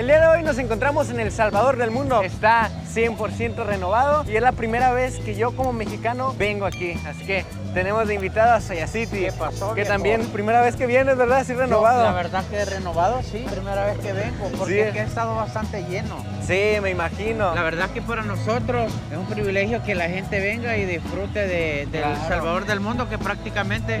El día de hoy nos encontramos en El Salvador del Mundo. Está 100% renovado y es la primera vez que yo como mexicano vengo aquí. Así que tenemos de invitado a Sayacity. ¿Qué pasó, Que viejo? también primera vez que vienes, ¿verdad? Sí, renovado. La verdad que renovado, sí. Primera vez que vengo, porque Sí. aquí ha estado bastante lleno. Sí, me imagino. La verdad que para nosotros es un privilegio que la gente venga y disfrute de, Claro. Salvador del mundo, que prácticamente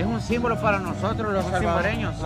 es un símbolo para nosotros los salvadoreños. sí.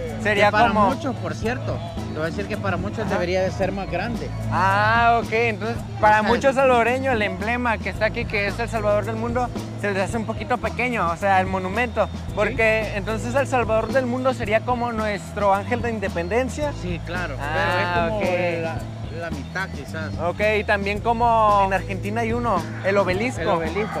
Que Sería para como- muchos, por cierto. Te voy a decir que para muchos debería de ser más grande. Ah, ok. Entonces, para muchos salvadoreños, el emblema que está aquí, que es el Salvador del Mundo, se les hace un poquito pequeño, o sea, el monumento. Porque entonces el Salvador del Mundo sería como nuestro ángel de independencia. Sí, claro. Ah, pero ok. es como la, la mitad quizás. Ok, y también como en Argentina hay uno, el obelisco. El obelisco,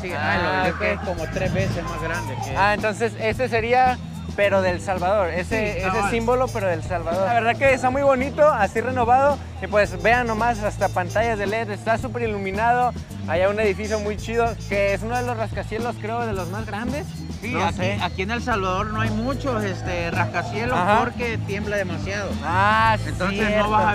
sí. Ah, el Ah, obelisco ok. es como tres veces más grande que Ah, entonces ese sería, pero del Salvador, ese, Sí, ese símbolo, pero del Salvador. La verdad que está muy bonito, así renovado, y pues vean nomás, hasta pantallas de LED, está súper iluminado, hay un edificio muy chido, que es uno de los rascacielos, creo, de los más grandes. Sí, no aquí, sé. aquí en El Salvador no hay muchos este, rascacielos Ajá. porque tiembla demasiado. Ah, Entonces cierto. no vas a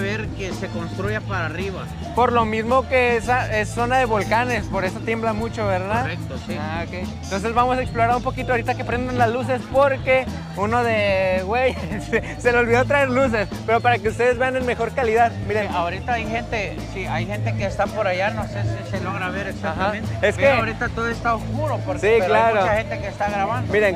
ver que se construya para arriba. Por lo mismo que esa es zona de volcanes, por eso tiembla mucho, ¿verdad? Correcto, sí. Ah, ok. Entonces vamos a explorar un poquito ahorita que prenden las luces porque uno de, güey, se, se le olvidó traer luces, pero para que ustedes vean en mejor calidad. Miren, Ahorita hay gente, sí, hay gente que está por allá, no sé si se logra ver exactamente. Ajá. Es Pero que- ahorita todo está oscuro porque Sí, pero claro. hay mucha gente que está grabando. miren,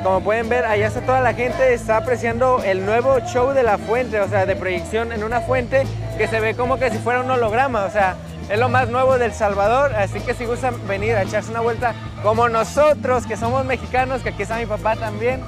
como pueden ver, allá está toda la gente, está apreciando el nuevo show de la fuente, o sea, de proyección en una fuente que se ve como que si fuera un holograma, o sea, es lo más nuevo del Salvador, así que si gustan venir a echarse una vuelta como nosotros, que somos mexicanos, que aquí está mi papá también,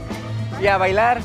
y a bailar.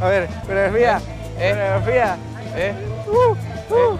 A ver, coreografía, Eh, eh. coreografía. ¿Eh? Uh, uh, uh.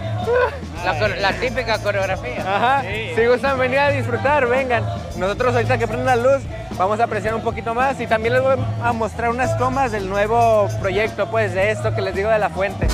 La, típica coreografía. Ajá. Sí. Si gustan venir a disfrutar, vengan. Nosotros ahorita que prenden la luz vamos a apreciar un poquito más y también les voy a mostrar unas tomas del nuevo proyecto, pues de esto que les digo de la fuente.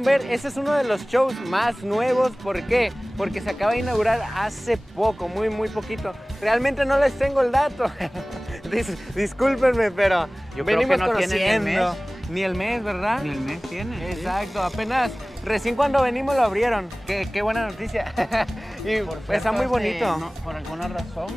Pudieron ver, ese es uno de los shows más nuevos. ¿Por qué? Porque se acaba de inaugurar hace poco, muy, muy poquito. Realmente no les tengo el dato. Dis- discúlpenme, pero Yo creo venimos que no tiene ni el conociendo. mes. Ni el mes, ¿verdad? Ni el mes tiene. sí. Exacto, apenas recién cuando venimos lo abrieron. Qué, qué buena noticia. y Por está muy este, bonito. no, por alguna razón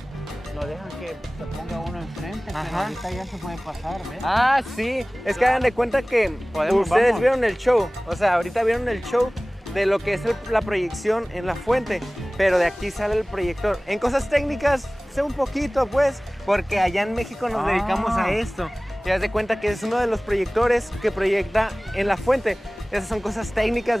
lo dejan que se ponga uno enfrente, pero ahorita ya se puede pasar, ¿ves? Ah, sí. Es que hagan de cuenta que Podemos, ustedes vamos. vieron el show. O sea, ahorita vieron el show de lo que es el- la proyección en la fuente. Pero de aquí sale el proyector. En cosas técnicas, sé un poquito, pues, porque allá en México nos Ah. dedicamos a esto. Y haz de cuenta que es uno de los proyectores que proyecta en la fuente. Esas son cosas técnicas,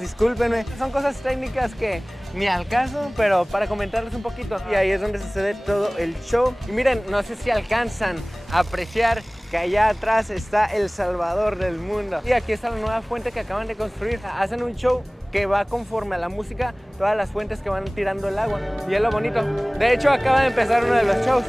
discúlpenme. Son cosas técnicas que ni al caso, pero para comentarles un poquito. Y ahí es donde sucede todo el show. Y miren, no sé si alcanzan a apreciar que allá atrás está el Salvador del mundo. Y aquí está la nueva fuente que acaban de construir. Hacen un show que va conforme a la música, todas las fuentes que van tirando el agua. Y es lo bonito. De hecho, acaba de empezar uno de los shows.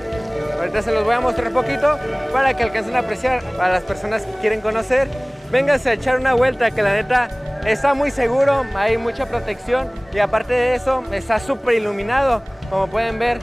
Ahorita se los voy a mostrar poquito para que alcancen a apreciar a las personas que quieren conocer. Vénganse a echar una vuelta, que la neta está muy seguro, hay mucha protección y aparte de eso está súper iluminado. Como pueden ver,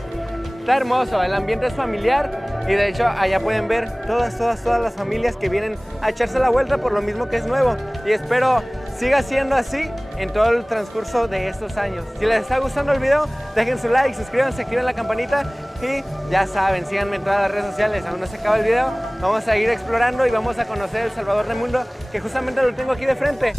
está hermoso, el ambiente es familiar y de hecho allá pueden ver todas, todas, todas las familias que vienen a echarse la vuelta por lo mismo que es nuevo. Y espero siga siendo así en todo el transcurso de estos años. Si les está gustando el video, dejen su like, suscríbanse, activen la campanita y ya saben, síganme en todas las redes sociales. Aún no se acaba el video, vamos a ir explorando y vamos a conocer el Salvador del Mundo, que justamente lo tengo aquí de frente.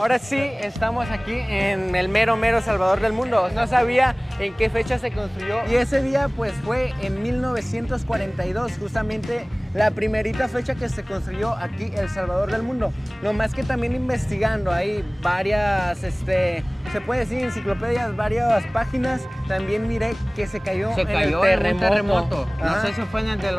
Ahora sí, estamos aquí en el mero, mero Salvador del Mundo. No sabía en qué fecha se construyó. Y ese día, pues, fue en 1942, justamente la primerita fecha que se construyó aquí El Salvador del mundo. Lo más que también investigando hay varias, este, se puede decir enciclopedias, varias páginas. También miré que se cayó, Se en cayó el en un terremoto. terremoto. No sé si fue en el del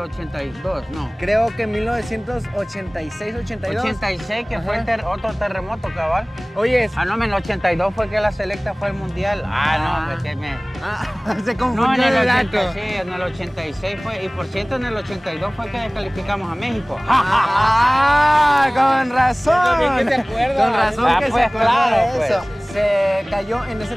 82, no. Creo que en 1986, 82. 86 que fue ter- otro terremoto, cabal. Oye, Ah, no, en el 82 fue que la selecta fue al mundial. Ah, Ah. no, me, que me- ah, se No, confundió en el, el 80, dato. sí, en el 86 fue. Y por cierto, en el 82 fue que descalificamos a México. Ah, con razón. Eso bien que te acuerdas. Con razón Ah, que pues, se acuerda claro, de pues. Se cayó en ese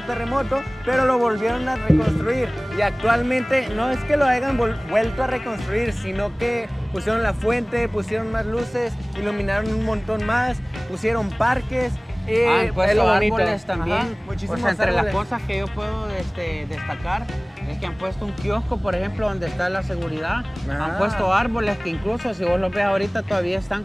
terremoto, pero lo volvieron a reconstruir. Y actualmente no es que lo hayan vuelto a reconstruir, sino que pusieron la fuente, pusieron más luces, iluminaron un montón más, pusieron parques. Eh, Ah, es pues lo los bonito. árboles también. Ajá, o sea, entre árboles. las cosas que yo puedo este, destacar es que han puesto un kiosco, por ejemplo, donde está la seguridad. Ah. Han puesto árboles que incluso si vos los ves ahorita todavía están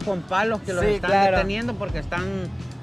con palos que los Sí, están claro. deteniendo porque están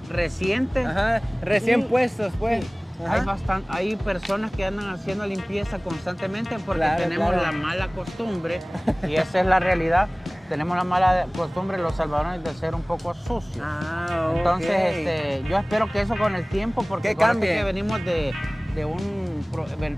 recientes. Ajá, recién puestos, pues. Ajá. Hay, bastan- hay personas que andan haciendo limpieza constantemente porque Claro, tenemos claro. la mala costumbre, y esa es la realidad, tenemos la mala costumbre los salvadoreños de ser un poco sucios. Ah, Entonces, este, yo espero que eso con el tiempo, porque Que venimos de, de un,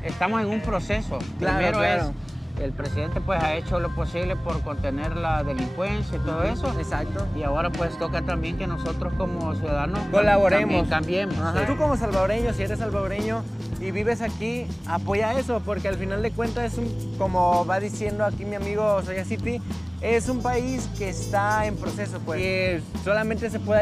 estamos en un proceso. Claro, Primero claro. es, el presidente pues ha hecho lo posible por contener la delincuencia y todo eso. Exacto. Y ahora pues toca también que nosotros como ciudadanos Colaboremos. también sí. Tú como salvadoreño, si eres salvadoreño y vives aquí, apoya eso, porque al final de cuentas es un, como va diciendo aquí mi amigo Soya City, es un país que está en proceso, pues. Y solamente se puede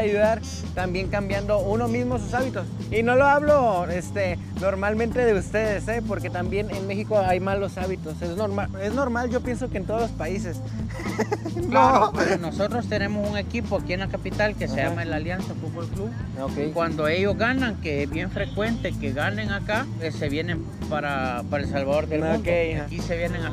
ayudar también cambiando uno mismo sus hábitos. Y no lo hablo este, normalmente de ustedes, ¿eh? porque también en México hay malos hábitos. Es normal, es normal, yo pienso que en todos los países. Claro, pero nosotros tenemos un equipo aquí en la capital que se Ajá. llama el Alianza Fútbol Club. Ok. Cuando ellos ganan, que es bien frecuente que ganen acá, eh, se vienen para, para El Salvador del Ok, mundo. Aquí se vienen a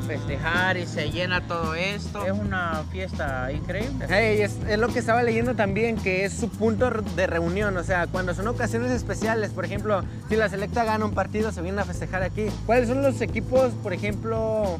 festejar y se llena todo esto. Es una fiesta increíble. Hey, es, es lo que estaba leyendo también, que es su punto de reunión. O sea, cuando son ocasiones especiales, por ejemplo, si la selecta gana un partido, se vienen a festejar aquí. ¿Cuáles son los equipos, por ejemplo,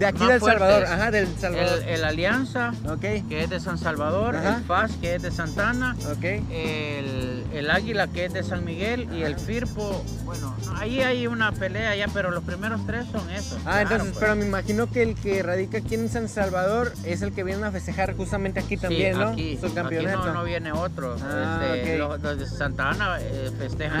de aquí del fuertes. Salvador? Ajá, del Salvador. El, el Alianza, Ok, que es de San Salvador, Ajá. el FAS, que es de Santana, ok. el, el Águila, que es de San Miguel, y el Firpo. Bueno, no, ahí hay una pelea ya, pero los primeros tres son esos. Ah, claro, entonces, pues. pero me imagino que el que radica aquí en San Salvador es el que vienen a festejar justamente aquí también, sí, ¿no? Aquí, Su aquí campeonato. no, no viene otro. Ah, Este, los, los de Santa Ana eh, festejan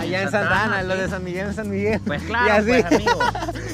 Allá en Santa Ana, los de San Miguel en San Miguel. Pues Y claro, así. pues amigo.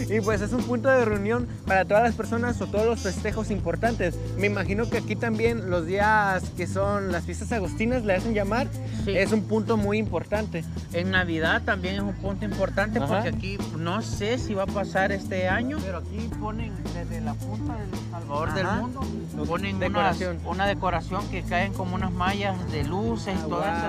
Y pues es un punto de reunión para todas las personas o todos los festejos importantes. Me imagino que aquí también los días que son las fiestas agostinas, le hacen llamar, Sí. es un punto muy importante. En Navidad también es un punto importante Ajá. porque aquí no sé si va a pasar este año, pero aquí ponen desde la punta del Salvador del Ajá. mundo, ponen Decoración. unas- una decoración que caen como unas mallas de luces Ah, todo eso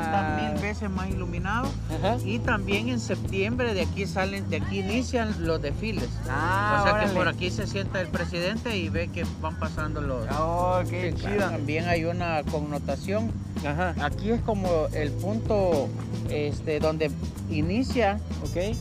está mil veces más iluminado. Ajá. Y también en septiembre de aquí salen, de aquí inician los desfiles. Ah, o sea que órale. por aquí se sienta el presidente y ve que van pasando los. Oh, qué Sí, claro, chido. También hay una connotación Ajá. Aquí es como el punto este, donde inicia Ok.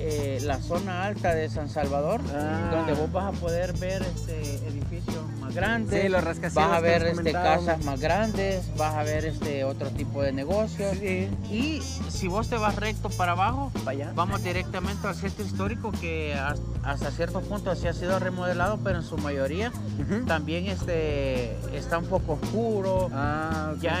eh, la zona alta de San Salvador, Ah. donde vos vas a poder ver este, edificios más grandes, Sí, los rascacielos vas a ver este, casas más grandes, vas a ver este, otro tipo de negocios. Sí. Y si vos te vas recto para abajo, allá. vamos directamente al centro histórico que has- hasta cierto punto sí ha sido remodelado, pero en su mayoría Ujú. también este, está un poco oscuro. Ah, ok. Ya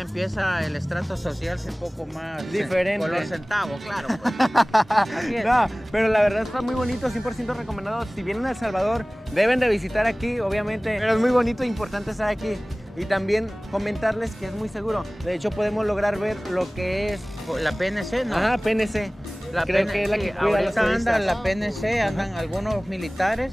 empieza el estrato social un poco más eh, Diferente. color centavo, claro. pues. No, pero la verdad está muy bonito, 100% recomendado. Si vienen a El Salvador, deben de visitar aquí, obviamente. Pero es muy bonito e importante estar aquí. Y también comentarles que es muy seguro. De hecho, podemos lograr ver lo que es La PNC, ¿no? ajá, PNC. la Creo que es la que cuida los ahorita la PNC, andan algunos militares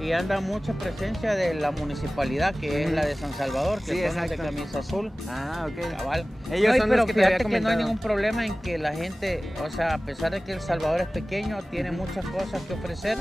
y anda mucha presencia de la municipalidad, que es la de San Salvador, que Sí, son los de camisa azul. Ah, ok. Cabal. Ellos No, son pero los que te había fíjate que no hay ningún problema en que la gente, o sea, a pesar de que El Salvador es pequeño, tiene muchas cosas que ofrecer,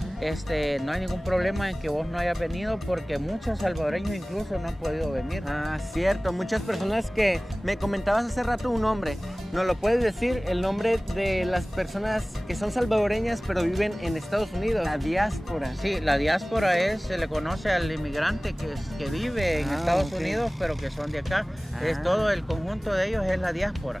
este, no hay ningún problema en que vos no hayas venido porque muchos salvadoreños incluso no han podido venir. Ah, cierto. Muchas personas que me comentabas hace rato un nombre. ¿Nos lo puedes decir? El nombre de las personas que son salvadoreñas pero viven en Estados Unidos. La diáspora. Sí, la diáspora es, se le conoce al inmigrante que, que vive en Ah, Estados ok. Unidos, pero que son de acá. Es Ah. todo el conjunto de ellos es la diáspora.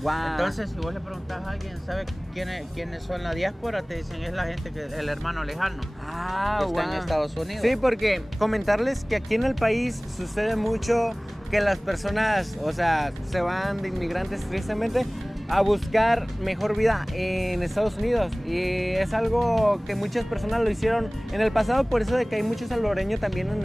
Guau. Entonces, si vos le preguntás a alguien, ¿sabe quiénes, quiénes son la diáspora? Te dicen, es la gente, que el hermano lejano, Ah, que está en. Estados Unidos. Sí, porque comentarles que aquí en el país sucede mucho que las personas, o sea, se van de inmigrantes tristemente a buscar mejor vida en Estados Unidos. Y es algo que muchas personas lo hicieron en el pasado por eso de que hay muchos salvadoreños también en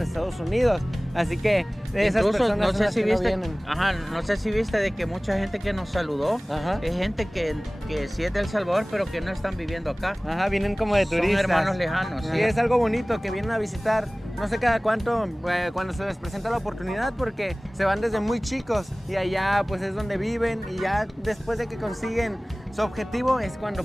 Estados Unidos así que esas Incluso, personas no son sé si no viste, vienen. ajá, no sé si viste de que mucha gente que nos saludó Ajá. es gente que, que sí es de El Salvador, pero que no están viviendo acá. Ajá, vienen como de Son turistas. hermanos lejanos, Sí, sí. es algo bonito que vienen a visitar, no sé cada cuánto, eh, cuando se les presenta la oportunidad, porque se van desde muy chicos y allá pues es donde viven y ya después de que consiguen su objetivo es cuando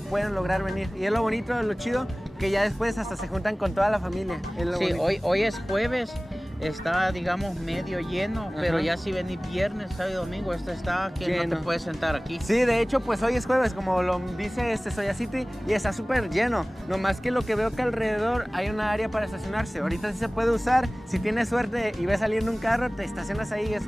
pueden lograr venir. Y es lo bonito, lo chido, que ya después hasta se juntan con toda la familia. Sí, bonito. hoy, hoy es jueves, está digamos medio lleno, pero ya si venís viernes, sábado y domingo, esto está que no te puedes sentar aquí. Sí, de hecho, pues hoy es jueves, como lo dice este Soya City, y está súper lleno. Nomás que lo que veo que alrededor hay una área para estacionarse. Ahorita sí se puede usar. Si tienes suerte y ves saliendo un carro, te estacionas ahí, es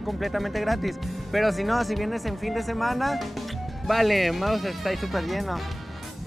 completamente gratis. Pero si no, si vienes en fin de semana, vale, Mouse está ahí súper lleno.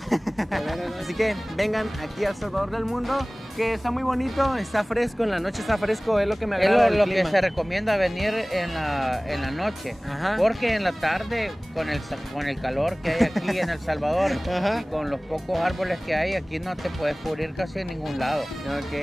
Así que vengan aquí al Salvador del Mundo, que está muy bonito, está fresco, en la noche está fresco, es lo que me Es agrada. lo, del lo que se recomienda venir en la, en la noche. Ajá. Porque en la tarde, con el, con el calor que hay aquí en El Salvador Ajá. y con los pocos árboles que hay, aquí no te puedes cubrir casi en ningún lado. Ok,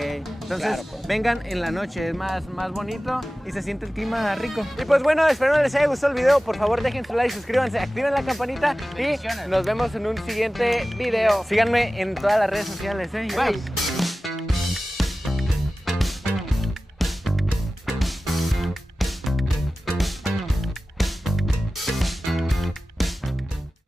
entonces Claro, pues. vengan en la noche, es más, más bonito y se siente el clima rico. Y pues bueno, espero les haya gustado el video, por favor dejen su like, suscríbanse, activen la campanita y nos vemos en un siguiente video. Síganme en todas las redes sociales, ¿eh? Bye. Bye.